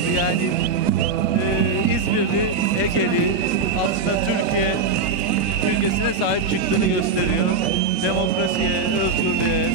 abi yani e, İzmirli, Egeli aslında Türkiye ülkesine sahip çıktığını gösteriyor. Demokrasiye, özgürlüğe,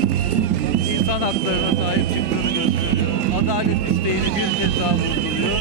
insan haklarına sahip çıktığını gösteriyor. Adalet isteğini bir kez daha vurguluyor.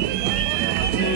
E,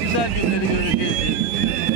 güzel günleri göreceğiz.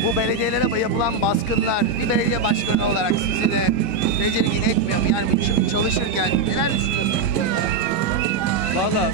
Bu belediyelere yapılan baskınlar, bir belediye başkanı olarak sizi de tedirgin etmiyor mu? Yani çalışırken neler düşünüyorsunuz? Valla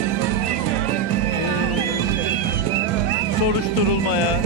soruşturulmaya,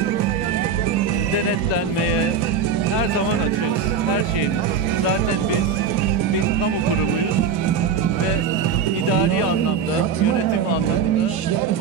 denetlenmeye her zaman açığız. Her şeyimiz. Zaten biz bir kamu kurumuyuz ve idari anlamda, yönetim anlamda,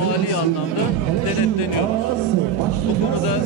mali anlamda denetleniyoruz. Bu konuda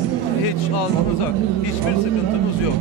hiç algımız yok. Hiçbir sıkıntımız yok.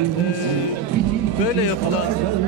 Ee, Böyle yapılan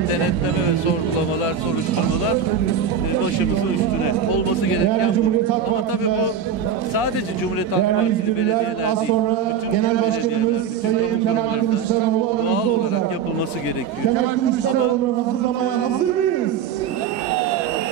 denetleme ve sorgulamalar, soruşturmalar e, başımızın üstüne olması gereken. Cumhuriyet Halk Ama tabii bu Partiler, sadece Cumhuriyet Halk izleyiciler, belediyeler az sonra Genel Başkanımız Sayın Kemal Kılıçdaroğlu aramızda olacak. yapılması gerekiyor. Kemal Kılıçdaroğlu'nu hazırlamaya hazır mıyız?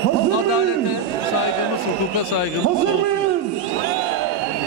Hazır Adalete saygımız, hukuka saygımız Hazır mıyız?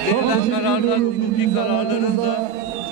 Verilen kararlar, hukuki kararların da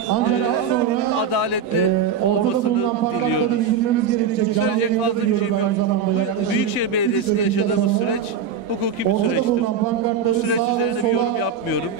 Ancak az sonra adaletli e, ortada bulunan diliyoruz. indirmemiz gerekecek. Canlı Söyleyecek yayında fazla bir şey veriyoruz aynı zamanda. Yaklaşık Büyükşehir Belediyesi'nde yaşadığımız süreç hukuki bir süreçtir. Bu süreç üzerine bir yorum yapmıyorum.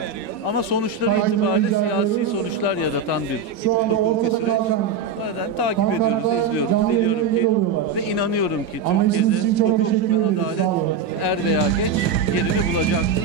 Ama sonuçları itibariyle siyasi sonuçlar yaratan bir hukuki süreç. Zaten takip ediyoruz, izliyoruz. Diliyorum ki ve inanıyorum ki Türkiye'de hukuk ve adalet er veya geç yerini bulacaktır.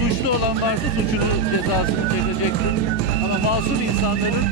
Suçlu olan varsa suçunu cezasını çekecektir. Ama masum insanların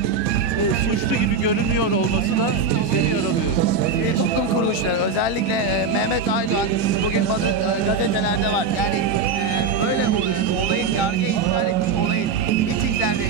e, suçlu gibi görünüyor olmasına izin yaramıyor. Kuruluşları özellikle e, Mehmet Aydoğan bugün bazı e, gazetelerde var. Yani e, böyle bu olayın yargıya iptal etmiş olayın mitinglerde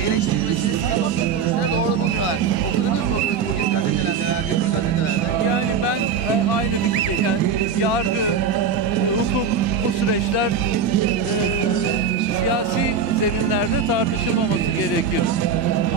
kuruluşları doğru bulmuyorlar. Okudunuz mu bugün gazetelerde, verdiğimiz gazetelerde? Yani ben e, aynı fikirde yani yargı, hukuk bu süreçler e, siyasi zeminlerde tartışılmaması gerekiyor.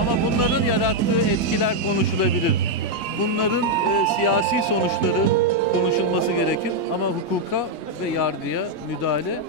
Ama bunların yarattığı etkiler konuşulabilir. Bunların e, siyasi sonuçları konuşulması gerekir ama hukuka ve yargıya müdahale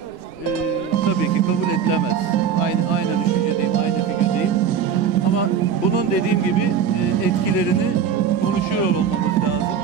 e, tabii ki kabul edilemez. Aynı aynı düşüncedeyim, aynı fikirdeyim. Ama bunun dediğim gibi e, etkilerini konuşuyor olmamız lazım.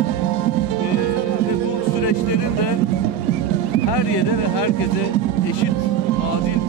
E, ve bu süreçlerin de her yere ve herkese eşit, adil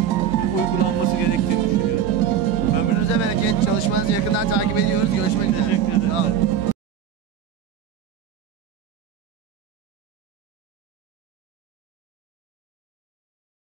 uygulanması gerektiğini düşünüyorum. Ömrünüze bereket, çalışmanızı yakından takip ediyoruz. Görüşmek üzere. Teşekkür